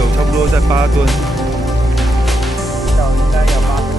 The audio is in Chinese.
有差不多在八吨，到应该要八吨。